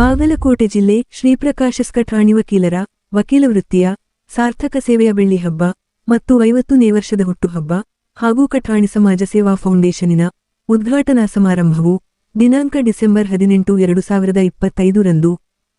ಬಾಗಲಕೋಟೆ ಜಿಲ್ಲೆ ಶ್ರೀಪ್ರಕಾಶ ಕಠಾಣಿ ವಕೀಲರ ವಕೀಲ ವೃತ್ತಿಯ ಸಾರ್ಥಕ ಸೇವೆಯ ಬೆಳ್ಳಿ ಹಬ್ಬ ಮತ್ತು ಐವತ್ತನೇ ವರ್ಷದ ಹುಟ್ಟುಹಬ್ಬ ಹಾಗೂ ಕಠಾಣಿ ಸಮಾಜ ಸೇವಾ ಫೌಂಡೇಶನಿನ ಉದ್ಘಾಟನಾ ಸಮಾರಂಭವು ದಿನಾಂಕ ಡಿಸೆಂಬರ್ ಹದಿನೆಂಟು, ಎರಡು ಸಾವಿರದ ಇಪ್ಪತ್ತೈದರಂದು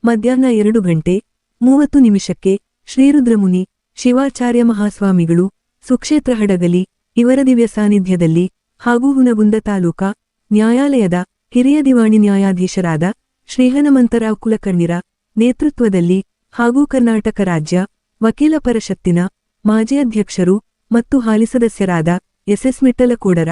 ಮಧ್ಯಾಹ್ನ ಎರಡು ಗಂಟೆ ಮೂವತ್ತು ನಿಮಿಷಕ್ಕೆ ಶ್ರೀರುದ್ರಮುನಿ ಶಿವಾಚಾರ್ಯ ಮಹಾಸ್ವಾಮಿಗಳು ಸುಕ್ಷೇತ್ರ ಹಡಗಲಿ, ಇವರ ದಿವ್ಯ ಸಾನ್ನಿಧ್ಯದಲ್ಲಿ ಹಾಗೂ ಹುನಗುಂದ ತಾಲೂಕಾ ನ್ಯಾಯಾಲಯದ ಹಿರಿಯ ದಿವಾಣಿ ನ್ಯಾಯಾಧೀಶರಾದ ಶ್ರೀಹನುಮಂತರಾವ್ ಕುಲಕರ್ಣಿರ ನೇತೃತ್ವದಲ್ಲಿ ಹಾಗೂ ಕರ್ನಾಟಕ ರಾಜ್ಯ ವಕೀಲ ಪರಿಷತ್ತಿನ ಮಾಜಿ ಅಧ್ಯಕ್ಷರು ಮತ್ತು ಹಾಲಿ ಸದಸ್ಯರಾದ ಎಸ್ಎಸ್ ಮಿಟ್ಟಲಕೋಡರ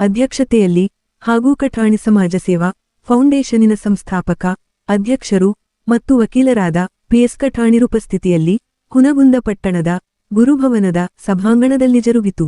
ಅಧ್ಯಕ್ಷತೆಯಲ್ಲಿ ಹಾಗೂ ಕಠಾಣಿ ಸಮಾಜ ಸೇವಾ ಫೌಂಡೇಶನಿನ ಸಂಸ್ಥಾಪಕ ಅಧ್ಯಕ್ಷರು ಮತ್ತು ವಕೀಲರಾದ ಪಿಎಸ್ ಕಠಾಣಿರುಪಸ್ಥಿತಿಯಲ್ಲಿ ಹುನಗುಂದ ಪಟ್ಟಣದ ಗುರುಭವನದ ಸಭಾಂಗಣದಲ್ಲಿ ಜರುಗಿತು.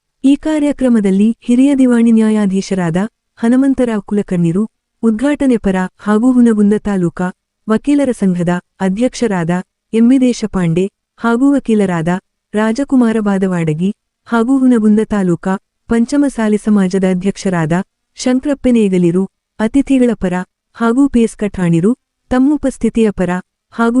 ಈ ಕಾರ್ಯಕ್ರಮದಲ್ಲಿ ಹಿರಿಯ ದಿವಾಣಿ ನ್ಯಾಯಾಧೀಶರಾದ ಹನುಮಂತರಾವ್ ಕುಲಕರ್ಣಿರು ಉದ್ಘಾಟನೆ ಪರ ಹಾಗೂ ಹುನಗುಂದ ತಾಲೂಕಾ ವಕೀಲರ ಸಂಘದ ಅಧ್ಯಕ್ಷರಾದ ಎಂಬಿ ದೇಶಪಾಂಡೆ ಹಾಗೂ ವಕೀಲರಾದ ರಾಜಕುಮಾರ ಬಾದವಾಡಗಿ ಹಾಗೂ ಹುನಗುಂದ ತಾಲೂಕಾ ಪಂಚಮಸಾಲಿ ಸಮಾಜದ ಅಧ್ಯಕ್ಷರಾದ ಶಂಕ್ರಪ್ಪನೇಗಲಿರು ಅತಿಥಿಗಳ ಪರ ಹಾಗೂ ಪಿಎಸ್ ಕಠಾಣಿರು ತಮ್ಮ ಉಪಸ್ಥಿತಿಯ ಪರ ಹಾಗೂ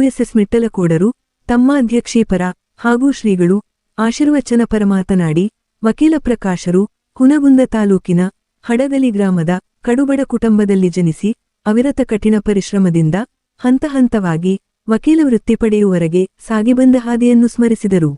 ಎಸ್ಎಸ್ ಮಿಟ್ಟಲಕೋಡರು ತಮ್ಮ ಅಧ್ಯಕ್ಷೀ ಪರ ಹಾಗೂ ಶ್ರೀಗಳು ಆಶೀರ್ವಚನ ಪರ ಮಾತನಾಡಿ ವಕೀಲ ಪ್ರಕಾಶರು ಹುನಗುಂದ ತಾಲೂಕಿನ ಹಡಗಲಿ ಗ್ರಾಮದ ಕಡುಬಡ ಕುಟುಂಬದಲ್ಲಿ ಜನಿಸಿ ಅವಿರತ ಕಠಿಣ ಪರಿಶ್ರಮದಿಂದ ಹಂತ ಹಂತವಾಗಿ ವಕೀಲ ವೃತ್ತಿ ಪಡೆಯುವವರೆಗೆ ಸಾಗಿಬಂದ ಹಾದಿಯನ್ನು ಸ್ಮರಿಸಿದರು.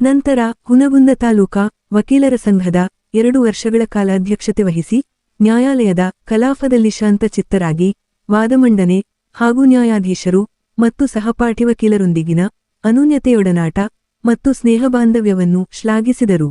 ನಂತರ ಹುನಗುಂದ ತಾಲೂಕಾ ವಕೀಲರ ಸಂಘದ ಎರಡು ವರ್ಷಗಳ ಕಾಲ ಅಧ್ಯಕ್ಷತೆ ವಹಿಸಿ ನ್ಯಾಯಾಲಯದ ಕಲಾಪದಲ್ಲಿ ಶಾಂತಚಿತ್ತರಾಗಿ ವಾದಮಂಡನೆ ಹಾಗೂ ನ್ಯಾಯಾಧೀಶರು ಮತ್ತು ಸಹಪಾಠಿ ವಕೀಲರೊಂದಿಗಿನ ಅನೂನ್ಯತೆಯೊಡನಾಟ ಮತ್ತು ಸ್ನೇಹಬಾಂಧವ್ಯವನ್ನು ಶ್ಲಾಘಿಸಿದರು.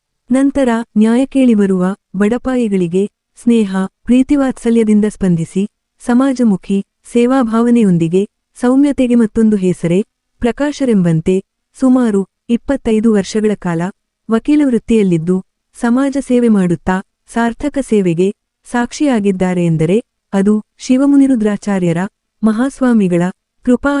ನಂತರ ನ್ಯಾಯ ಕೇಳಿಬರುವ ಬಡಪಾಯಿಗಳಿಗೆ ಸ್ನೇಹ ಪ್ರೀತಿವಾತ್ಸಲ್ಯದಿಂದ ಸ್ಪಂದಿಸಿ, ಸಮಾಜಮುಖಿ, ಸೇವಾಭಾವನೆಯೊಂದಿಗೆ, ಸೌಮ್ಯತೆಗೆ ಮತ್ತೊಂದು ಹೆಸರೇ, ಪ್ರಕಾಶರೆಂಬಂತೆ, ಸುಮಾರು ಇಪ್ಪತ್ತೈದು ವರ್ಷಗಳ ಕಾಲ, ವಕೀಲ ವೃತ್ತಿಯಲ್ಲಿದ್ದು, ಸಮಾಜ ಸೇವೆ ಮಾಡುತ್ತಾ, ಸಾರ್ಥಕ ಸೇವೆಗೆ ಸಾಕ್ಷಿಯಾಗಿದ್ದಾರೆ ಎಂದರೆ, ಅದು ಶಿವಮುನಿರುದ್ರಾಚಾರ್ಯರ ಮಹಾಸ್ವಾಮಿಗಳ ಕೃಪಾ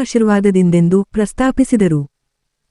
ಆಶೀರ್ವಾದದಿಂದೆಂದು ಪ್ರಸ್ತಾಪಿಸಿದರು.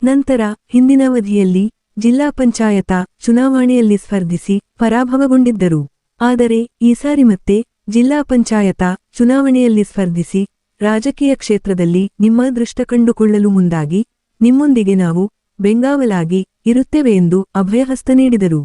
ನಂತರ ಹಿಂದಿನ ಅವಧಿಯಲ್ಲಿ ಜಿಲ್ಲಾ ಪಂಚಾಯತ ಚುನಾವಣೆಯಲ್ಲಿ ಸ್ಪರ್ಧಿಸಿ ಪರಾಭವಗೊಂಡಿದ್ದರು. ಆದರೆ ಈ ಸಾರಿ ಮತ್ತೆ ಜಿಲ್ಲಾ ಪಂಚಾಯತ ಚುನಾವಣೆಯಲ್ಲಿ ಸ್ಪರ್ಧಿಸಿ ರಾಜಕೀಯ ಕ್ಷೇತ್ರದಲ್ಲಿ ನಿಮ್ಮ ದೃಷ್ಟ ಕಂಡುಕೊಳ್ಳಲು ಮುಂದಾಗಿ ನಿಮ್ಮೊಂದಿಗೆ ನಾವು ಬೆಂಗಾವಲಾಗಿ ಇರುತ್ತೇವೆ ಎಂದು ಅಭಯಹಸ್ತ ನೀಡಿದರು.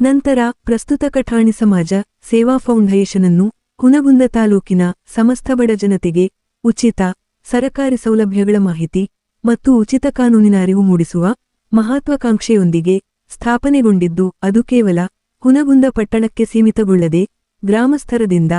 ನಂತರ ಪ್ರಸ್ತುತ ಕಠಾಣಿ ಸಮಾಜ ಸೇವಾ ಫೌಂಡೇಶನನ್ನು ಹುನಗುಂದ ತಾಲೂಕಿನ ಸಮಸ್ತ ಬಡ ಜನತೆಗೆ ಉಚಿತ ಸರಕಾರಿ ಸೌಲಭ್ಯಗಳ ಮಾಹಿತಿ ಮತ್ತು ಉಚಿತ ಕಾನೂನಿನ ಅರಿವು ಮೂಡಿಸುವ ಮಹತ್ವಾಕಾಂಕ್ಷೆಯೊಂದಿಗೆ ಸ್ಥಾಪನೆಗೊಂಡಿದ್ದು ಅದು ಕೇವಲ ಹುನಗುಂದ ಪಟ್ಟಣಕ್ಕೆ ಸೀಮಿತಗೊಳ್ಳದೆ ಗ್ರಾಮಸ್ಥರದಿಂದ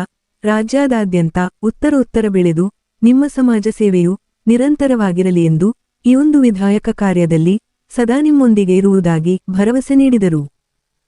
ರಾಜ್ಯಾದಾದ್ಯಂತ ಉತ್ತರ ಬೆಳೆದು ನಿಮ್ಮ ಸಮಾಜ ಸೇವೆಯು ನಿರಂತರವಾಗಿರಲಿ ಎಂದು ಈ ಒಂದು ವಿಧಾಯಕ ಕಾರ್ಯದಲ್ಲಿ ಸದಾ ನಿಮ್ಮೊಂದಿಗೆ ಇರುವುದಾಗಿ ಭರವಸೆ ನೀಡಿದರು.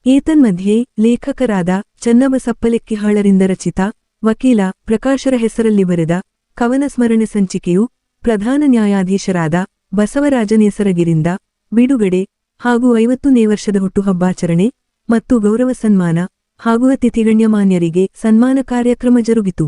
ಏತನ್ಮಧ್ಯೆ ಲೇಖಕರಾದ ಚನ್ನಬಸಪ್ಪಲೆಕ್ಕಿಹಾಳರಿಂದ ರಚಿತ ವಕೀಲ ಪ್ರಕಾಶರ ಹೆಸರಲ್ಲಿ ಬರೆದ ಕವನ ಸ್ಮರಣೆ ಸಂಚಿಕೆಯು ಪ್ರಧಾನ ನ್ಯಾಯಾಧೀಶರಾದ ಬಸವರಾಜನೇಸರಗಿರಿಂದ ಬಿಡುಗಡೆ ಹಾಗೂ ಐವತ್ತನೇ ವರ್ಷದ ಹುಟ್ಟುಹಬ್ಬಾಚರಣೆ ಮತ್ತು ಗೌರವ ಸನ್ಮಾನ ಹಾಗೂ ಅತಿಥಿ ಗಣ್ಯಮಾನ್ಯರಿಗೆ ಸನ್ಮಾನ ಕಾರ್ಯಕ್ರಮ ಜರುಗಿತು.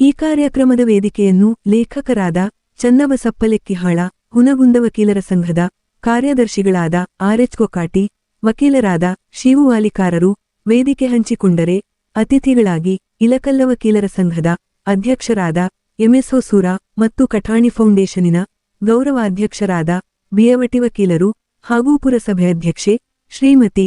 ಈ ಕಾರ್ಯಕ್ರಮದ ವೇದಿಕೆಯನ್ನು ಲೇಖಕರಾದ ಚನ್ನಬಸಪ್ಪಲೆಕ್ಕಿಹಾಳ ಹುನಗುಂದ ವಕೀಲರ ಸಂಘದ ಕಾರ್ಯದರ್ಶಿಗಳಾದ ಆರ್ಎಚ್ ಕೊಕಾಟಿ ವಕೀಲರಾದ ಶಿವು ವಾಲಿಕಾರರು, ವೇದಿಕೆ ಹಂಚಿಕೊಂಡರೆ ಅತಿಥಿಗಳಾಗಿ ಇಲಕಲ್ಲ ವಕೀಲರ ಸಂಘದ ಅಧ್ಯಕ್ಷರಾದ ಎಂಎಸ್ ಹೊಸೂರ ಮತ್ತು ಕಠಾಣಿ ಫೌಂಡೇಶನಿನ ಗೌರವಾಧ್ಯಕ್ಷರಾದ ಬಿಯವಟಿ ವಕೀಲರು ಹಾಗೂ ಪುರಸಭೆ ಅಧ್ಯಕ್ಷೆ ಶ್ರೀಮತಿ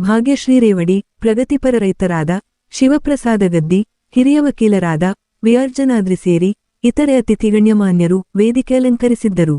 ಭಾಗ್ಯಶ್ರೀ ರೇವಡಿ, ಪ್ರಗತಿಪರ ರೈತರಾದ ಶಿವಪ್ರಸಾದ ಗದ್ದಿ, ಹಿರಿಯ ವಕೀಲರಾದ ವಿಯಾರ್ಜನಾದ್ರಿ ಸೇರಿ ಇತರೆ ಅತಿಥಿ ಗಣ್ಯಮಾನ್ಯರು ವೇದಿಕೆ ಅಲಂಕರಿಸಿದ್ದರು.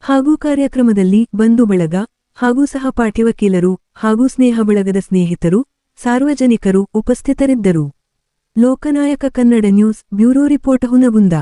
ಹಾಗೂ ಕಾರ್ಯಕ್ರಮದಲ್ಲಿ ಬಂಧು ಬಳಗ ಹಾಗೂ ಸಹಪಾಠಿ ವಕೀಲರು ಹಾಗೂ ಸ್ನೇಹ ಬಳಗದ ಸ್ನೇಹಿತರು, ಸಾರ್ವಜನಿಕರು ಉಪಸ್ಥಿತರಿದ್ದರು. Loknayak Kannada news bureau report Hungund.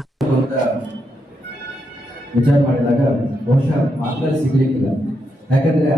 ವಿಚಾರ ಮಾಡಿದಾಗ ಬಹುಶಃ ಸಿಗ್ಲಿಕ್ಕಿಲ್ಲ. ಯಾಕಂದ್ರೆ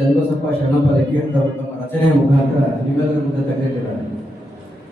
ಚಂದ್ರಸಪ್ಪ ಶರಣಪ್ಪ ಅವರು ತಮ್ಮ ರಚನೆಯ ಮುಖಾಂತರ ನಿಮ್ಮೆಲ್ಲರ ಮುಂದೆ ತೆಗೆದಿದ್ದಾರೆ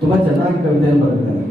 ತುಂಬ ಚೆನ್ನಾಗಿ ಕವಿತೆಯನ್ನು ಬರುತ್ತಾರೆ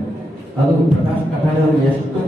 ಅದು ಪ್ರಕಾಶ್ ಅವರು ಎಷ್ಟು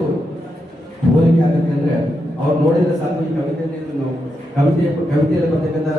ಹೋಲಿಕೆ ಆಗುತ್ತೆ ಅಂದರೆ ಅವ್ರು ನೋಡಿದ್ರೆ ಸಾಕು ಈ ಕವಿತೆಯನ್ನು ನಾವು ಕವಿತೆ ಕವಿತೆಯಲ್ಲಿ ಬರ್ತಕ್ಕಂಥ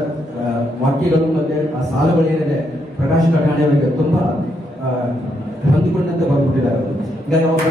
ವಾಕ್ಯಗಳು ಮತ್ತೆ ಆ ಸಾಲುಗಳು ಏನಿದೆ ಪ್ರಕಾಶ್ ಕಟಾಣೆ ಅವರಿಗೆ ತುಂಬ ಹೊಂದಿಕೊಂಡಂತೆ ಬರ್ಬಿಟ್ಟಿದ್ದಾರೆ ಅವರು. ನಾವು ಅವ್ರ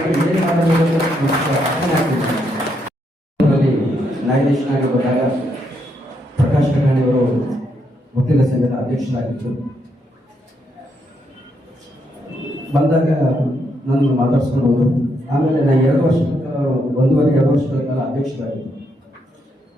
ನ್ಯಾಯಾಧೀಶನಾಗಿ ಬಂದಾಗ ಪ್ರಕಾಶ್ ಅವರು ವಕೀಲ ಸಂಘದ ಅಧ್ಯಕ್ಷರಾಗಿದ್ದರು. ಬಂದಾಗ ನನ್ನ ಮಾತಾಡ್ಸ್ಕೊಂಡು ಹೋದರು ಆಮೇಲೆ ನಾನು ಎರಡು ವರ್ಷ ಒಂದೂವರೆ, ಎರಡು ವರ್ಷಗಳ ಕಾಲ ಅಧ್ಯಕ್ಷರಾಗಿದ್ದರು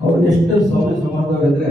ಅವರು ಎಷ್ಟು ಸೌಮ್ಯ ಸ್ವಭಾವದವರೆಂದರೆ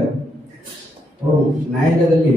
ಅವರು ನ್ಯಾಯಾಲಯದಲ್ಲಿ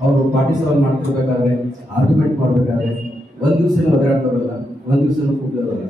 ಅವರು ಪಾರ್ಟಿಸಿಪೇಟ್ ಮಾಡ್ಕೊಬೇಕಾದ್ರೆ ಆರ್ಗ್ಯುಮೆಂಟ್ ಮಾಡಬೇಕಾದ್ರೆ, ಒಂದು ದಿವಸ ಒದರಾಡ್ದವರಲ್ಲ ಒಂದು ದಿವಸನೂ ಕೂಗಿದವರಲ್ಲ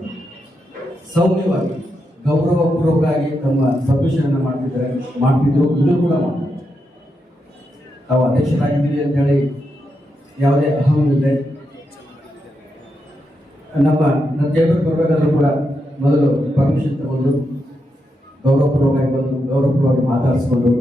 ಸೌಮ್ಯವಾಗಿ. ಗೌರವಪೂರ್ವಕವಾಗಿ ತಮ್ಮ ಸಬ್ಮಿಷನ್ ಮಾಡ್ತಿದ್ದಾರೆ. ಮಾಡ್ತಿದ್ರು. ಇದು ಕೂಡ ಮಾಡ್ತಾರೆ. ತಾವು ಅಧ್ಯಕ್ಷರಾಗಿದ್ದೀರಿ ಅಂತ ಹೇಳಿ ಯಾವುದೇ ಅಹಮಿಲ್ಲದೆ ನಮ್ಮ ನನ್ನ ಟೇಬಲ್ ಬರಬೇಕಾದ್ರೂ ಕೂಡ ಮೊದಲು ಪರ್ಮಿಷನ್ ತಗೊಂಡು ಗೌರವಪೂರ್ವಕವಾಗಿ ಬಂದು ಗೌರವಪೂರ್ವವಾಗಿ ಮಾತಾಡಿಸ್ಕೊಂಡು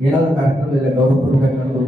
ಏನಾದರೂ ಕಾರ್ಯಕ್ರಮ ಇಲ್ಲ ಗೌರವಪೂರ್ವಕವಾಗಿ ಕಂಡು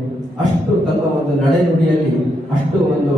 ಅಷ್ಟು ತಮ್ಮ ಒಂದು ನಡೆ ನುಡಿಯಲ್ಲಿ ಅಷ್ಟು ಒಂದು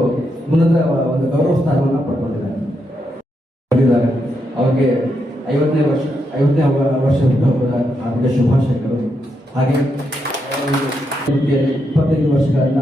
ಉನ್ನತ ಒಂದು ಗೌರವ ಸ್ಥಾನವನ್ನು ಪಡ್ಕೊಂಡಿದ್ದಾರೆ. ಅವ್ರಿಗೆ ಐವತ್ತನೇ ವರ್ಷ ಐವತ್ತನೇ ವರ್ಷ ಹುಟ್ಟುಹಬ್ಬದ ಹಾರ್ದಿಕ ಶುಭಾಶಯಗಳು. ಹಾಗೆ ಇಪ್ಪತ್ತೈದು ವರ್ಷಗಳನ್ನ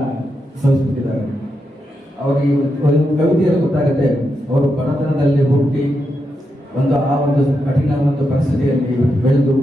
ಸಲ್ಲಿಸುತ್ತಿದ್ದಾರೆ ಅವರಿಗೆ ಕವಿತೆಯಲ್ಲಿ ಗೊತ್ತಾಗುತ್ತೆ, ಅವರು ಬಡತನದಲ್ಲಿ ಹುಟ್ಟಿ ಒಂದು ಆ ಒಂದು ಕಠಿಣ ಒಂದು ಪರಿಸ್ಥಿತಿಯಲ್ಲಿ ಬೆಳೆದು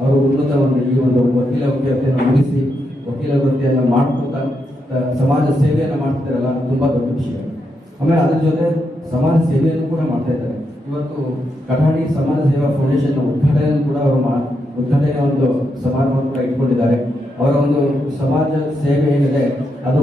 ಅವರು ಉನ್ನತ ಒಂದು ಈ ಒಂದು ವಕೀಲ ವೃತ್ತಿಯನ್ನು ಮುಗಿಸಿ, ವಕೀಲ ವೃತ್ತಿಯನ್ನು ಮಾಡ್ಕೊತ ಸಮಾಜ ಸೇವೆಯನ್ನು ಮಾಡ್ತಿದ್ದಾರಲ್ಲ ತುಂಬಾ ದೊಡ್ಡ ವಿಷಯ. ಆಮೇಲೆ ಅದ್ರ ಜೊತೆ ಸಮಾಜ ಸೇವೆಯನ್ನು ಕೂಡ ಮಾಡ್ತಾ ಇದ್ದಾರೆ. ಇವತ್ತು ಕಠಾಣಿ ಸಮಾಜ ಸೇವಾ ಫೌಂಡೇಶನ್ ಉದ್ಘಾಟನೆ ಕೂಡ ಅವರು ಮಾ, ಉದ್ಘಾಟನೆ ಒಂದು ಸಮಾರಂಭವನ್ನು ಕೂಡ ಇಟ್ಕೊಂಡಿದ್ದಾರೆ. ಅವರ ಒಂದು ಸಮಾಜ ಸೇವೆ ಏನಿದೆ, ಅದು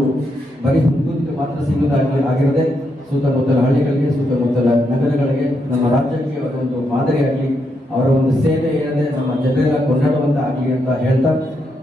ಬರೀ ಹುಡುಗರಿಗೆ ಮಾತ್ರ ಸೀಮಿತ ಆಗಿರದೆ ಸುತ್ತಮುತ್ತಲ ಹಳ್ಳಿಗಳಿಗೆ, ಸುತ್ತಮುತ್ತಲ ನಗರಗಳಿಗೆ, ನಮ್ಮ ರಾಜ್ಯಕ್ಕೆ ಅವರ ಒಂದು ಮಾದರಿಯಾಗಲಿ ಅವರ ಒಂದು ಸೇವೆ ಏನಿದೆ, ನಮ್ಮ ಜನರೆಲ್ಲ ಕೊಂಡಾಡುವಂತ ಆಗಲಿ ಅಂತ ಹೇಳ್ತಾ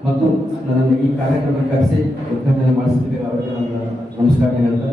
ಮತ್ತು ನನ್ನನ್ನು ಈ ಕಾರ್ಯಕ್ರಮ ಕರೆಸಿ ಉದ್ಘಾಟನೆ ಮಾಡಿಸ್ತೀವಿ ಅವರಿಗೆ ನನ್ನ ನಮಸ್ಕಾರ ಹೇಳ್ತಾ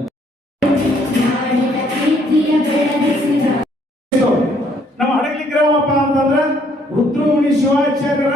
ಶಿವಾಚಾರ್ಯರ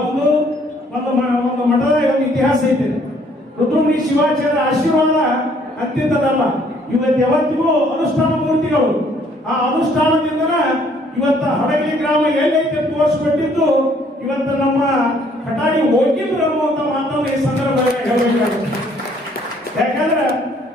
ಒಂದು ಒಂದು ಒಂದು ಮಠದ ಒಂದು ಇತಿಹಾಸ ಐತೆ ರುದ್ರಮುನಿ ಶಿವಾಚಾರ್ಯರ ಆಶೀರ್ವಾದ ಅತ್ಯಂತದಲ್ಲ. ಇವತ್ತು ಯಾವತ್ತಿಗೂ ಅನುಷ್ಠಾನ ಮೂರ್ತಿಗಳು. ಆ ಅನುಷ್ಠಾನದಿಂದ ಇವತ್ತ ಹಡಗಲಿ ಗ್ರಾಮ ಎಲ್ಲೈತೆ ತೋರಿಸ್ಕೊಟ್ಟಿದ್ದು ಇವತ್ತು ನಮ್ಮ ಕಟಾಡಿ ಹೋಗಿದ್ರು ಅನ್ನುವಂಥ ಮಾತನ್ನು ಈ ಸಂದರ್ಭದಲ್ಲಿ ಹೇಳಬೇಕಾಗುತ್ತೆ. ಯಾಕಂದ್ರೆ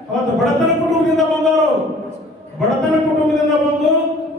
ಅವತ್ತು ಬಡತನ ಕುಟುಂಬದಿಂದ ಬಂದವರು. ಬಡತನ ಕುಟುಂಬದಿಂದ ಬಂದು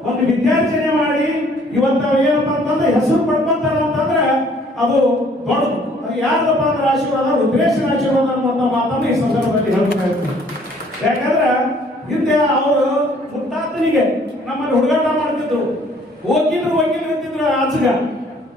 ಒಂದು ವಿದ್ಯಾರ್ಜನೆ ಮಾಡಿ ಇವತ್ತು ಏನಪ್ಪಾ ಅಂತಂದ್ರೆ ಹೆಸರು ಪಡ್ಕೊಂತಾರ ಅಂತಂದ್ರೆ ಅದು ದೊಡ್ಡದು. ಅಂದ್ರೆ ಆಶೀರ್ವಾದ? ರುದ್ರೇಶನ ಆಶೀರ್ವಾದ ಅನ್ನುವಂಥ ಮಾತನ್ನು ಈ ಸಂದರ್ಭದಲ್ಲಿ ಹೇಳ್ಬೇಕಾಗ್ತದೆ ಯಾಕಂದ್ರೆ ಹಿಂದೆ ಅವರು ಮುತ್ತಾತನಿಗೆ ನಮ್ಮಲ್ಲಿ ಹುಡುಗಾಟ ಮಾಡ್ತಿದ್ರು. ವಕೀಲರು ವಕೀಲರು ಅಂತಿದ್ರು ಆಚಗ.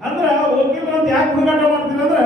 ಅಂದ್ರ ವಕೀಲರು ಅಂತ ಯಾಕೆ ಹುಡುಗಾಟ ಮಾಡ್ತಿದ್ರು ಅಂದ್ರೆ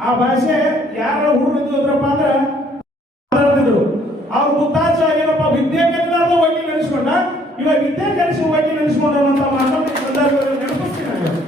ಆ ಭಾಷೆ ಯಾರ ಹುಡುಗಿದ್ರು ಅಂದ್ರಪ್ಪ ಅಂದ್ರೆ ಅವ್ರ ಮುತ್ತಾಚ ಏನಪ್ಪ ವಿದ್ಯೆ ಕಲಿಲಾರ್ದ ವಕೀಲ ಅನಿಸ್ಕೊಂಡ ಇವಾಗ ವಿದ್ಯೆ ಕಲಿಸಿ ವಕೀಲ ಅನಿಸ್ಕೊಂಡ ಅಂತ ಮಾತನ್ನು ಈ ಸಂದರ್ಭದಲ್ಲಿ ನೆನಪಿಸ್ತೀನಿ ನಾನು.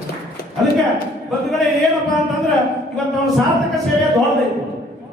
ಅದಕ್ಕೆ ಬಂಧುಗಳೇ ಏನಪ್ಪಾ ಅಂತಂದ್ರೆ, ಇವತ್ತು ನಾವು ಸಾರ್ಥಕ ಸೇವೆ ದೊಡ್ಡದೈತಿ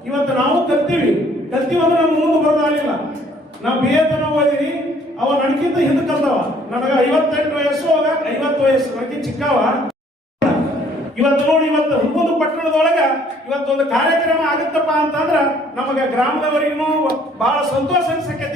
ಇವತ್ತು ನಾವು ಕಲ್ತೀವಿ. ಕಲ್ತೀವಿ ಅಂದ್ರೆ ನಮ್ಮ ಮುಂದೆ ಬರೋದಾಗಿಲ್ಲ ನಾವು ಬಿ ಎ ತನ ಓದಿನಿ ಅವ ನನಗಿಂತ ಹಿಂದೆ ಕಲ್ತವ ನನಗ ಐವತ್ತೆಂಟು ವಯಸ್ಸು ಅವಾಗ ಐವತ್ತು ವಯಸ್ಸು. ನನಗೆ ಚಿಕ್ಕವ. ಇವತ್ತು ನೋಡಿ, ಇವತ್ತು ಹುಬ್ಬಂದು ಪಟ್ಟಣದೊಳಗ ಇವತ್ತೊಂದು ಕಾರ್ಯಕ್ರಮ ಆಗುತ್ತಪ್ಪ ಅಂತಂದ್ರ, ನಮಗೆ ಗ್ರಾಮದವರಿಗೂ ಬಹಳ ಸಂತೋಷ ಅನ್ಸಕ್ಕೆ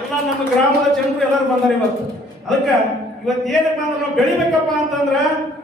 ಎಲ್ಲ ನಮ್ಮ ಗ್ರಾಮದ ಜನರು ಎಲ್ಲರೂ ಬಂದಾರೆ ಇವತ್ತು. ಅದಕ್ಕೆ ಇವತ್ತು ಏನಪ್ಪ ಅಂದ್ರೆ ನಾವು ಬೆಳಿಬೇಕಪ್ಪ ಅಂತಂದ್ರ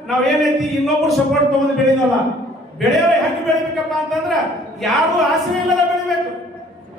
ನಾವ್ ಏನೈತಿ ಇನ್ನೊಬ್ರು ಸಪೋರ್ಟ್ ತಗೊಂಡು ಬೆಳಿದಲ್ಲ ಬೆಳೆಯೋ ಹೆಂಗೆ ಬೆಳಿಬೇಕಪ್ಪ ಅಂತಂದ್ರ ಯಾರು ಆಸೆ ಇಲ್ಲದ ಬೆಳಿಬೇಕು.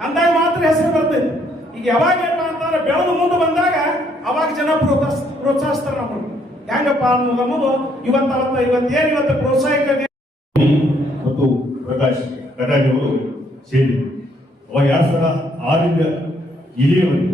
ಅಂದಾಗ ಮಾತ್ರ ಹೆಸರು ಬರ್ತೈತಿ ಈಗ ಯಾವಾಗ ಏನಪ್ಪ ಅಂತಂದ್ರೆ ಬೆಳೆದು ಮುಂದೆ ಬಂದಾಗ ಅವಾಗ ಜನ ಪ್ರೋತ್ಸಾಹ ಪ್ರೋತ್ಸಾಹಿಸ್ತಾರೆ ನಮ್ಮ ಹೆಂಗಪ್ಪ ಅನ್ನೋದು ನಮ್ಮದು ಇವತ್ತು ಅವತ್ತ ಇವತ್ತು ಪ್ರೋತ್ಸಾಹಿಕ ಮತ್ತು ಪ್ರಕಾಶ್ ಕಟಾಜಿ ಅವರು ಸೇರಿ ಅವಾಗ ಎರಡು ಸಾವಿರ ಆರಿಂದ ಇಲ್ಲಿಯವರೆಗೆ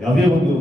ಯಾವುದೇ ಒಂದು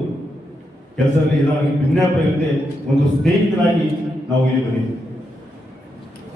ಕೆಲಸದಲ್ಲಿ ಇದಾಗಿ ವಿಜ್ಞಾಪ ಇರುತ್ತೆ ಒಂದು ಸ್ನೇಹಿತರಾಗಿ ನಾವು ಇಲ್ಲಿ ಬಂದಿದ್ದೀವಿ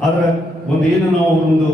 ಆದರೆ ಒಂದು ಏನು ನಾವು ಒಂದು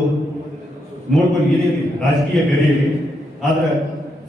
ನೋಡ್ಕೊಂಡು ಏನೇ ರಾಜಕೀಯ ಗರಿಯಲ್ಲಿ ಆದರೆ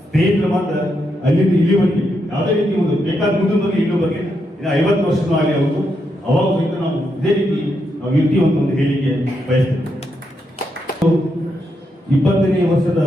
ಸ್ನೇಹಿತರು ಮಾತ್ರ ಅಲ್ಲಿಂದ ಇಲ್ಲಿವರೆಗೆ ಯಾವುದೇ ರೀತಿ ಒಂದು ಬೇಕಾದ ಮುಂದಿನಲ್ಲಿ ಇಲ್ಲೂ ಬರಲಿ ಇನ್ನು ಐವತ್ತು ವರ್ಷನೂ ಆಗಲಿ ಅವರು ಅವಾಗ ನಾವು ಇದೇ ರೀತಿ ನಾವು ಇರ್ತೀವಿ ಅಂತ ಒಂದು ಹೇಳಿಕೆ ಬಯಸ್ತೇವೆ. ಇಪ್ಪತ್ತನೇ ವರ್ಷದ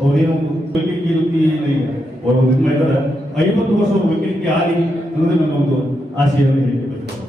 ಅವರೇನು ವೈದ್ಯಕೀಯ ವೃತ್ತಿ ಇದು ಮಾಡಿದಾರೆ ಐವತ್ತು ವರ್ಷ ವಕೀಲಿಕೆ ಆಗಿ ಅನ್ನೋದೇ ನನ್ನ ಒಂದು ಆಶಯವನ್ನು ಹೇಳಿ ಬಯಸ್ತೇನೆ.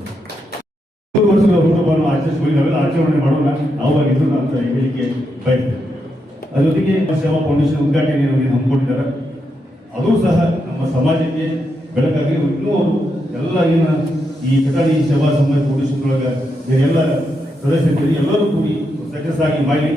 ಮೂರು ವರ್ಷಗಳ ಹುಟ್ಟುಹಬ್ಬವನ್ನು ಆಚರಿಸಿಕೊಳ್ಳಿ ನಾವೆಲ್ಲ ಆಚರಣೆ ಮಾಡೋಣ. ಅವಾಗಿದ್ದು ಅಂತ ಹೇಳಿಕೆ ಬಯಸ್ತೇನೆ. ಅದ್ರ ಜೊತೆಗೆ ಸೇವಾ ಫೌಂಡೇಶನ್ ಉದ್ಘಾಟನೆ ನಮಗೆ ಹಮ್ಮಿಕೊಂಡಿದ್ದಾರೆ. ಅದು ಸಹ ನಮ್ಮ ಸಮಾಜಕ್ಕೆ ಬೆಳಕಾಗಿ ಇನ್ನೂ ಅವರು ಎಲ್ಲ ಏನ ಈ ಕಟಾಡಿ ಸೇವಾ ಸಮಾಜ ಫೌಂಡೇಶನ್ ಎಲ್ಲ ಸದಸ್ಯರು ಎಲ್ಲರೂ ಕೂಡಿ ಸಕ್ಸಸ್ ಆಗಿ ಮಾಡಿ,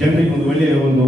ಜನರಿಗೆ ಒಂದು ಒಳ್ಳೆಯ ಒಂದು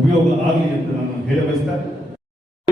ಉಪಯೋಗ ಆಗಲಿ ಅಂತ ನಾನು ಹೇಳ ಬಯಸ್ತಾ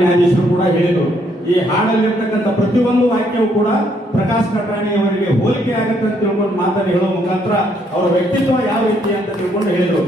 ನ್ಯಾಯಾಧೀಶರು ಕೂಡ ಹೇಳಿದರು. ಈ ಹಾಡಲ್ಲಿರ್ತಕ್ಕಂಥ ಪ್ರತಿಯೊಂದು ವಾಕ್ಯವು ಕೂಡ ಪ್ರಕಾಶ್ ಕಟಾಣಿ ಅವರಿಗೆ ಹೋಲಿಕೆ ಆಗುತ್ತೆ ಅಂತ ತಿಳ್ಕೊಂಡು ಮಾತನ್ನು ಹೇಳೋ ಮುಖಾಂತರ ಅವರ ವ್ಯಕ್ತಿತ್ವ ಯಾವ ರೀತಿ ಅಂತ ತಿಳ್ಕೊಂಡು ಹೇಳಿದರು.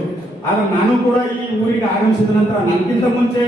ಆದ್ರೆ ನಾನು ಕೂಡ ಈ ಊರಿಗೆ ಆಗಮಿಸಿದ ನಂತರ ನನಗಿಂತ ಮುಂಚೆ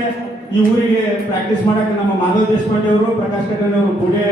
ಈ ಊರಿಗೆ ಪ್ರಾಕ್ಟೀಸ್ ಮಾಡಕ್ಕೆ ನಮ್ಮ ಮಾಧವ ದೇಶಪಾಂಡೆ ಅವರು, ಪ್ರಕಾಶ್ ಕಟ್ಟಾಣಿ ಅವರು ಕೂಡೇ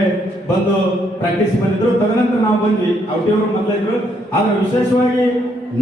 ಬಂದು ಪ್ರಾಕ್ಟೀಸ್ ಬಂದಿದ್ರು ತದನಂತರ ನಾವು ಬಂದ್ವಿ. ಅವಟಿಯವರು ಮೊದಲಿದ್ರು. ಆದ್ರೆ ವಿಶೇಷವಾಗಿ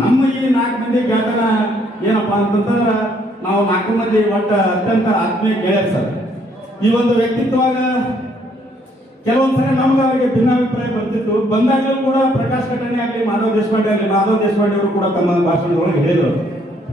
ನಮ್ಮ ಈ ನಾಲ್ಕು ಮಂದಿ ಗೆಳೆತನ ಏನಪ್ಪಾ ಅಂತಂದ್ರೆ ನಾವು ನಾಲ್ಕು ಮಂದಿ ಒಟ್ಟ ಅತ್ಯಂತ ಆತ್ಮೀಯ ಗೆಳೆಯರು ಸರ್. ಈ ಒಂದು ವ್ಯಕ್ತಿತ್ವಾಗ ಕೆಲವೊಂದ್ಸರಿ ನಮ್ಗೆ ಅವರಿಗೆ ಭಿನ್ನಾಭಿಪ್ರಾಯ ಬರ್ತಿತ್ತು. ಬಂದಾಗಲೂ ಕೂಡ ಪ್ರಕಾಶ್ ಕಟ್ಟಣೆ ಆಗಲಿ, ಮಾಧವ್ ದೇಶಪಾಂಡೆ ಆಗಲಿ, ಮಾಧವ್ ದೇಶಪಾಂಡೆ ಅವರು ಕೂಡ ತಮ್ಮ ಭಾಷಣದೊಳಗೆ ಹೇಳಿದರು.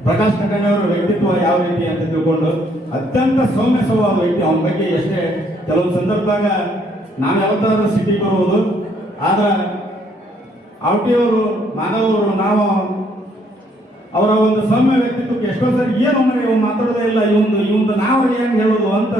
ಪ್ರಕಾಶ್ ಕಟ್ಟಣೆ ಅವರ ವ್ಯಕ್ತಿತ್ವ ಯಾವ ರೀತಿ ಅಂತ ತಿಳ್ಕೊಂಡು ಅತ್ಯಂತ ಸೌಮ್ಯ ಸ್ವಭಾವ ವ್ಯಕ್ತಿ. ಅವನ ಬಗ್ಗೆ ಎಷ್ಟೇ ಕೆಲವೊಂದು ಸಂದರ್ಭದಾಗ ನಾನು ಯಾವತ್ತಾದ್ರೂ ಸಿಟಿಗೆ ಬರುವುದು ಆದ್ರೆ ಅವಟಿಯವರು ಮಾನವರು ನಾವು ಅವರ ಒಂದು ಸೌಮ್ಯ ವ್ಯಕ್ತಿತ್ವಕ್ಕೆ ಎಷ್ಟೋ ಸರಿ ಏನು ಅಂದ್ರೆ ಇವ್ ಮಾತಾಡೋದೇ ಇಲ್ಲ ಇವಂದು ಇವಂದು ನಾವು ಏನು ಹೇಳೋದು ಅಂತ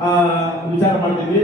ಆ, ವಿಚಾರ ಮಾಡ್ತಿದ್ವಿ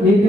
ಈಗ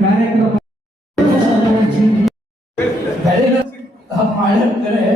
ಕಾರ್ಯಕ್ರಮ ಮಾಡಿರ್ತಾರೆ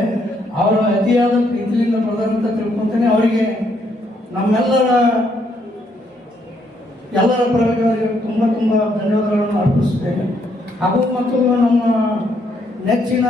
ಅವರ ಅತಿಯಾದ ಪ್ರೀತಿಯಿಂದ ಅಂತ ತಿಳ್ಕೊಂತಾನೆ ಅವರಿಗೆ ನಮ್ಮೆಲ್ಲರ ಎಲ್ಲರ ಪರವಾಗಿ ತುಂಬ ತುಂಬ ಧನ್ಯವಾದಗಳನ್ನು ಅರ್ಪಿಸ್ತೇನೆ ಹಾಗೂ ಮತ್ತು ನಮ್ಮ ನೆಚ್ಚಿನ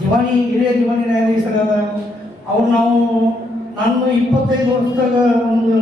ದಿವಾಣಿ ಹಿರಿಯ ದಿವಾಣಿ ನ್ಯಾಯಾಧೀಶರಾದ ಅವ್ರು ನಾವು ನಾನು ಇಪ್ಪತ್ತೈದು ವರ್ಷದಾಗ ಒಂದು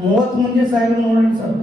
ಮೂವತ್ತು ಮಂದಿ ಸಾಹೇಬ್ ನೋಡೋಣ ಸರ್.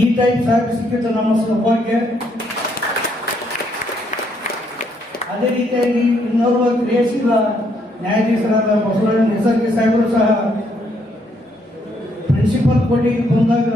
ಈ ಟೈಪ್ ಸಾಹೇಬ್ ಸಿಕ್ಕಿತ್ತು ನಮ್ಮ ಸೌಭಾಗ್ಯ. ಅದೇ ರೀತಿಯಾಗಿ ಇನ್ನೋರ್ವ ಕ್ರಿಯಾಶೀಲ ನ್ಯಾಯಾಧೀಶರಾದ ಬಸವರಾಜ ನಿಸರ್ಗಿ ಸಾಹೇಬರು ಸಹ ಪ್ರಿನ್ಸಿಪಲ್ ಕೋರ್ಟಿಗೆ ಬಂದಾಗ.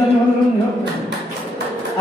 ಧನ್ಯವಾದಗಳನ್ನು ಹೇಳ್ತೇನೆ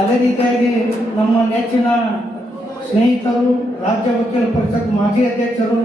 ಅದೇ ರೀತಿಯಾಗಿ ನಮ್ಮ ನೆಚ್ಚಿನ ಸ್ನೇಹಿತರು, ರಾಜ್ಯ ವಕೀಲ ಪರಿಷತ್ ಮಾಜಿ ಅಧ್ಯಕ್ಷರು,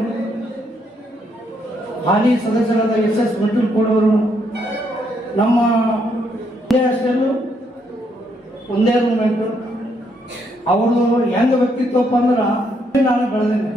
ಹಾಲಿ ಸದಸ್ಯರಾದ ಎಸ್ ಎಸ್ ಮಂಜುಲ್ಕೋಡವರು ನಮ್ಮ ಅಷ್ಟೇನು ಒಂದೇ ರೂಮೆಂಟು ಅವರು ಹೆಂಗ ವ್ಯಕ್ತಿತ್ವಪ್ಪ ಅಂದ್ರೆ ನಾನು ಬೆಳೆದೇನೆ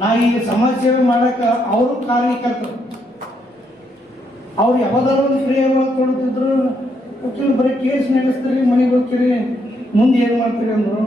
ನಾ ಈ ಸಮಾಜ ಸೇವೆ ಮಾಡೋಕೆ ಅವರು ಕಾರಣೀಕರ್ತರು ಅವ್ರು ಯಾವ್ದಾದ್ರು ಒಂದು ಕ್ರಿಯೆ ವಕೀಲರು ಬರೀ ಕೇಸ್ ನಡೆಸ್ತೀರಿ, ಮನೆಗೆ ಹೋಗ್ತೀರಿ, ಮುಂದೆ ಏನು ಮಾಡ್ತೀರಿ ಅಂದರು,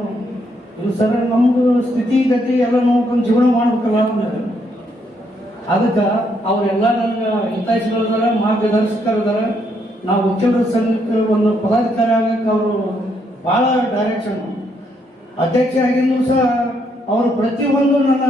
ಇದು ಸರ್, ನಮ್ದು ಸ್ಥಿತಿ, ಗತಿ ಎಲ್ಲ ನೋಡ್ಕೊಂಡು ಜೀವನ ಮಾಡ್ಬೇಕಲ್ಲ ಅಂದ್ರೆ. ಅದಕ್ಕೆ ಅವರೆಲ್ಲ ನನ್ನ ಹಿತೈಷಿಗಳಿದಾರೆ ಮಾರ್ಗದರ್ಶಕರಿದಾರೆ ನಾವು ವಕೀಲರ ಸಂಘಕ್ಕೆ ಒಂದು ಪದಾಧಿಕಾರಿ ಆಗಕ್ಕೆ ಅವರು ಭಾಳ ಡೈರೆಕ್ಷನ್ ಅಧ್ಯಕ್ಷ ಆಗಿದ್ದು ಸಹ, ಅವರು ಪ್ರತಿಯೊಂದು ನನ್ನ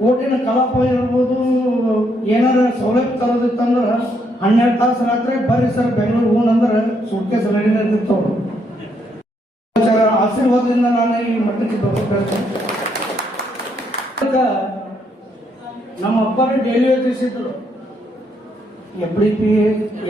ಕೋಟಿನ ಕಲಾಪ ಇರ್ಬೋದು, ಏನಾರ ಸೌಲಭ್ಯ ತರೋದಿತ್ತಂದ್ರೆ ಹನ್ನೆರಡು ತಾಸು ರಾತ್ರಿ ಬರ್ರಿ ಸರ್, ಬೆಂಗಳೂರು ಹೂನ್ ಅಂದ್ರೆ ಸುಟ್ಕೆ ಸಲಹಿತ್ತು ಆಶೀರ್ವಾದದಿಂದ ನಾನು ಈ ಮಟ್ಟಕ್ಕೆ ಬರ್ಬೇಕು ನಮ್ಮ ಅಪ್ಪ ಡೈಲಿ ವೇಜಸ್ ಇದ್ರು F D P,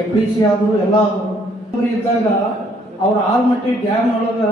F D C ಆದ್ರು, ಎಲ್ಲ ಆದ್ರು. ಇದ್ದಾಗ ಅವ್ರ ಆಲ್ಮಟ್ಟಿ ಡ್ಯಾಮ್ ಒಳಗ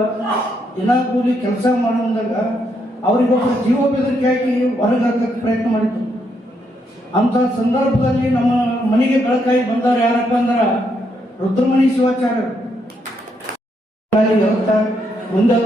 ದಿನ ಕೂಲಿ ಕೆಲಸ ಮಾಡುವಾಗ ಅವ್ರಿಗೊಬ್ಬರು ಜೀವ ಬೆದರಿಕೆ ಹಾಕಿ ಹೊರಗೆ ಹಾಕಕ್ಕೆ ಪ್ರಯತ್ನ ಮಾಡಿದ್ರು. ಅಂತ ಸಂದರ್ಭದಲ್ಲಿ ನಮ್ಮ ಮನೆಗೆ ಬೆಳಕಾಗಿ ಬಂದವರು ಯಾರಪ್ಪ ಅಂದ್ರ ರುದ್ರಮಣಿ ಶಿವಾಚಾರ್ಯರು. ಮುಂದೆ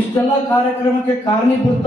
ಇಷ್ಟೆಲ್ಲ ಕಾರ್ಯಕ್ರಮಕ್ಕೆ ಕಾರಣೀಭೂತ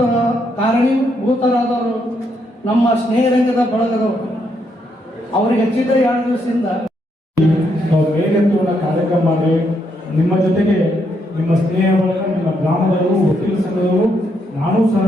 ಕಾರಣೀಭೂತರಾದವರು ನಮ್ಮ ಸ್ನೇಹರಂಗದ ಬಳಗದವರು. ಅವ್ರಿಗೆ ಹಚ್ಚಿದ್ರೆ ಎರಡು ದಿವಸದಿಂದ. ನಾವು ಮೇಲೆತ್ತುವ ಕಾರ್ಯಕ್ರಮ ಮಾಡಿ ನಿಮ್ಮ ಜೊತೆಗೆ ನಿಮ್ಮ ಸ್ನೇಹ ಬಳಗ ನಿಮ್ಮ ಗ್ರಾಮದವರು ವಕೀಲ ಸಂಘದವರು ನಾನು ಸಹ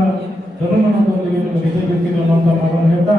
ನಿಮ್ಮ ಜೊತೆಗಿರ್ತೀನಿ ಅನ್ನುವಂಥ ಮಾತನ್ನು ಹೇಳ್ತಾ,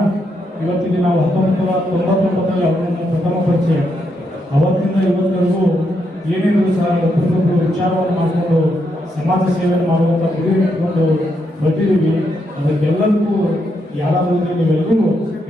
ಇವತ್ತಿಗೆ ನಾವು ಹತ್ತೊಂಬತ್ತು ತೊಂಬತ್ತೊಂಬತ್ತರಲ್ಲಿ ಅವರನ್ನು ಪ್ರಥಮ ಪರಿಚಯ. ಅವತ್ತಿಂದ ಇವತ್ತರೆಗೂ ಏನೇನು ಸಹ ಪ್ರತಿಯೊಬ್ಬರು ವಿಚಾರವನ್ನು ಮಾಡಿಕೊಂಡು, ಸಮಾಜ ಸೇವೆಯನ್ನು ಮಾಡುವಂಥ ಗುರಿ ಇಟ್ಕೊಂಡು ಹೊರಟಿದ್ದೀವಿ ಅದಕ್ಕೆಲ್ಲರಿಗೂ, ಯಾರಾದರೂ ನೀವೆಲ್ಲರೂ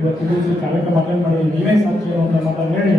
ಇವತ್ತು ಕಾರ್ಯಕ್ರಮ ಅಟೆಂಡ್ ಮಾಡಿ ನೀವೇ ಸಾಕ್ಷಿ ಅನ್ನುವಂಥ ಮಾತನ್ನು ಹೇಳಿ,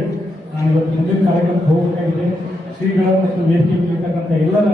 ನಾನು ಇವತ್ತು ಮುಂದಿನ ಕಾರ್ಯಕ್ರಮಕ್ಕೆ ಹೋಗಬೇಕಾಗಿದೆ. ಶ್ರೀಗಳ ಮತ್ತು ವೇದಿಕೆ ಎಲ್ಲರ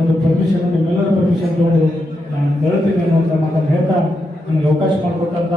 ಒಂದು ಪರ್ಮಿಷನ್ ನಿಮ್ಮೆಲ್ಲರ ಪರ್ಮಿಷನ್ ತಗೊಂಡು ನಾನು ತೆರಳ್ತೀನಿ ಅನ್ನುವಂಥ ಮಾತನ್ನು ಹೇಳ್ತಾ ನನಗೆ ಅವಕಾಶ ಮಾಡಿಕೊಟ್ಟಂಥ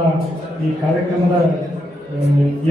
ಈ ಕಾರ್ಯಕ್ರಮದ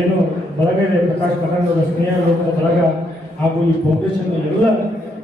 ಏನು ಬಳಗ ಇದೆ. ಪ್ರಕಾಶ್ ಕನ್ನಡದ ಸ್ನೇಹ ಲೋಕದ ಬಳಗ ಹಾಗೂ ಈ ಫೌಂಡೇಶನ್ ಎಲ್ಲ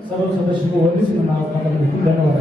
ಸರ್ವ ಸದಸ್ಯರಿಗೂ ವಂದಿಸಿ ನಾವು ಮಾತನಾಡಬೇಕು ಧನ್ಯವಾದ.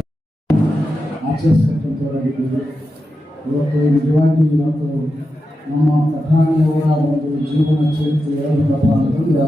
ಇವತ್ತು ನಿಜವಾಗಿ ಇವತ್ತು ನಮ್ಮ ಪ್ರಧಾನಿಯವರ ಒಂದು ಜೀವನ ಚರಿತ್ರೆ ಹೇಳಬೇಕಪ್ಪ ಅಂತಂದ್ರೆ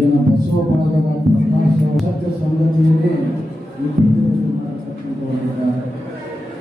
ಏನು ಬಸವ ಬಳಗದ ಪ್ರಕಾಶ ಮಾಡತಕ್ಕಂಥವರಿದ್ದಾರೆ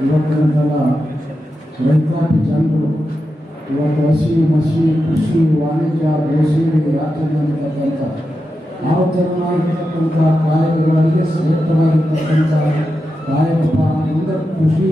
ಇವತ್ತಿನಂತೆಲ್ಲ ರೈತಾಪಿ ಜನರು ಇವತ್ತು ಹಸಿ ಮಸಿ, ಕೃಷಿ, ವಾಣಿಜ್ಯ ಬೇಸಿಗೆ ರಾಜ್ಯದಲ್ಲಿರ್ತಕ್ಕಂಥ ಆವರ್ತನಾಗಿರ್ತಕ್ಕಂಥ ಕಾಯಕಗಳಲ್ಲಿ ಶ್ರೇಷ್ಠವಾಗಿರ್ತಕ್ಕಂಥ ಕಾಯಕಪ್ಪ ಅಂತಂದ್ರೆ ಕೃಷಿ.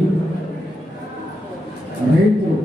ರೈತರು,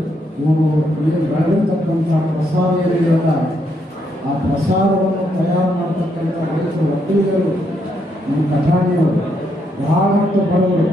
ಇವನು ಏನು ಬೆಳೆದಿರ್ತಕ್ಕಂಥ ಪ್ರಸಾದ ಏನಿದೆಯಲ್ಲ ಆ ಪ್ರಸಾದವನ್ನು ತಯಾರು ಮಾಡ್ತಕ್ಕಂಥ ರೈತರು ಒಕ್ಕಲಿಗರು ನಮ್ಮ ಕಥಾಣಿಯವರು ಬಹಳಷ್ಟು ಬಡವರು.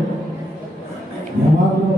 ಯಾವಾಗಲೂ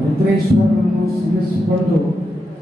ರುದ್ರೇಶ್ವರನನ್ನು ಸ್ಮರಿಸಿಕೊಂಡು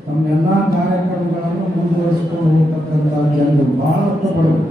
ತಮ್ಮೆಲ್ಲ ಕಾರ್ಯಕ್ರಮಗಳನ್ನು ಮುಂದುವರಿಸಿಕೊಂಡು ಹೋಗ್ತಕ್ಕಂಥ ಜನರು ಬಹಳಷ್ಟು ಬಡವರು.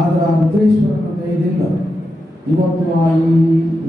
ಆದರೆ ಆ ರುದ್ರೇಶ್ವರನ ದಯದಿಂದ ಇವತ್ತು ಆ ಈ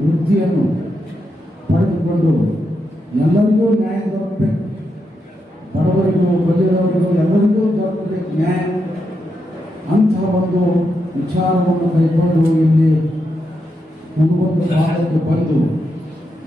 ವೃತ್ತಿಯನ್ನು ಪಡೆದುಕೊಂಡು ಎಲ್ಲರಿಗೂ ನ್ಯಾಯ ದೊರಕಬೇಕು. ಬಡವರಿಗೂ ಬಲ್ಲಿದವರಿಗೂ ಎಲ್ಲರಿಗೂ ದೊರಕದೆ ನ್ಯಾಯ. ಅಂತಹ ಒಂದು ವಿಚಾರವನ್ನು ಕೈಕೊಂಡು ಇಲ್ಲಿ ಒಂದು ಭಾಗಕ್ಕೆ ಬಂದು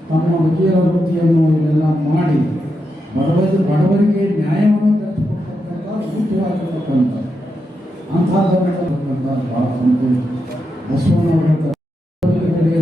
ತಮ್ಮ ವಕೀಲ ವೃತ್ತಿಯನ್ನು ಇಲ್ಲೆಲ್ಲ ಮಾಡಿ ಬಡವ ಬಡವರಿಗೆ ನ್ಯಾಯವನ್ನು ತರಿಸಿಕೊಡ್ತಕ್ಕಂಥ ಮುಖ್ಯವಾಗಿರ್ತಕ್ಕಂಥ ಅಂಥದ್ದಕ್ಕಂಥ ಭಾಳ ಸಂತೋಷ ಬಸವಣ್ಣವರ ಕಡೆ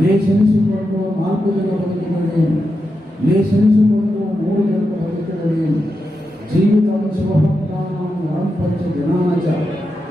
ಲೇಖನಿಸಿಕೊಂಡು ನಾಲ್ಕು ಜನ ಬದುಕಿನಲ್ಲಿ ಜನ ಶಿವಭಕ್ತಾನಾಂ ವರಂಪಂಚ ಜನಾನಚ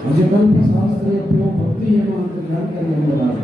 ಅಜಕಲ್ಪ ಶಾಸ್ತ್ರೀಯಪ್ಯೋ ಭಕ್ತಿ ಏನು ಅಂತ ಜ್ಞಾನಕರಿ ಎಂಬುದಾರೆ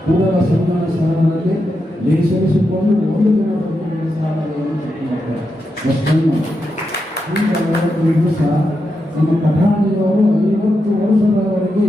ಕೂಡಲ ಸಂಗಮ ಸ್ಥಾನದಲ್ಲಿ ಲೇಖನಿಸಿಕೊಂಡು ಒಂದು ತಪ್ಪಿದ್ದಾರೆ ಬಸವಣ್ಣ ಈಗ ಅವತ್ತು ದಿವಸ ನಮ್ಮ ಕಠಾಣಿಯವರು ಐವತ್ತು ವರ್ಷದವರೆಗೆ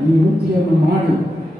ಈ ವೃತ್ತಿಯನ್ನು ಮಾಡಿ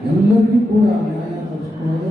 ಎಲ್ಲರಿಗೂ ಕೂಡ ನ್ಯಾಯ ತರಿಸಿಕೊಳ್ಳೋದು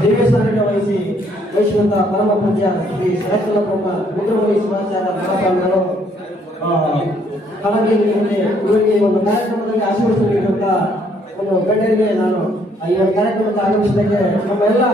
ದೇವಸ್ಥಾನಕ್ಕೆ ವಹಿಸಿ ವಹಿಸುವಂತಹ ಪರಮ ಪೂಜ್ಯ ಶ್ರೀ ಸರಸ್ವತ ಬ್ರಹ್ಮ ರುದ್ರಮುನಿ ಶಿವಾಚಾರ್ಯ ಮಹಾಸ್ವಾಮಿಗಳು ನಿಮಗೆ ಇವರಿಗೆ ಒಂದು ಕಾರ್ಯಕ್ರಮದಲ್ಲಿ ಆಶೀರ್ವದಿಸಬೇಕಂತ ಒಂದು ಗಣ್ಯರಿಗೆ ನಾನು ಈ ಒಂದು ಕಾರ್ಯಕ್ರಮಕ್ಕೆ ನಮ್ಮ ಎಲ್ಲ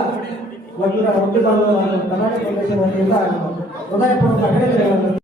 ಒಟ್ಟು ಒಟ್ಟು ಕರ್ನಾಟಕ ಪ್ರದೇಶ ವತಿಯಿಂದ ಹೃದಯಪೂರ್ವಕ ಅಭಿನಂದನೆಗಳನ್ನು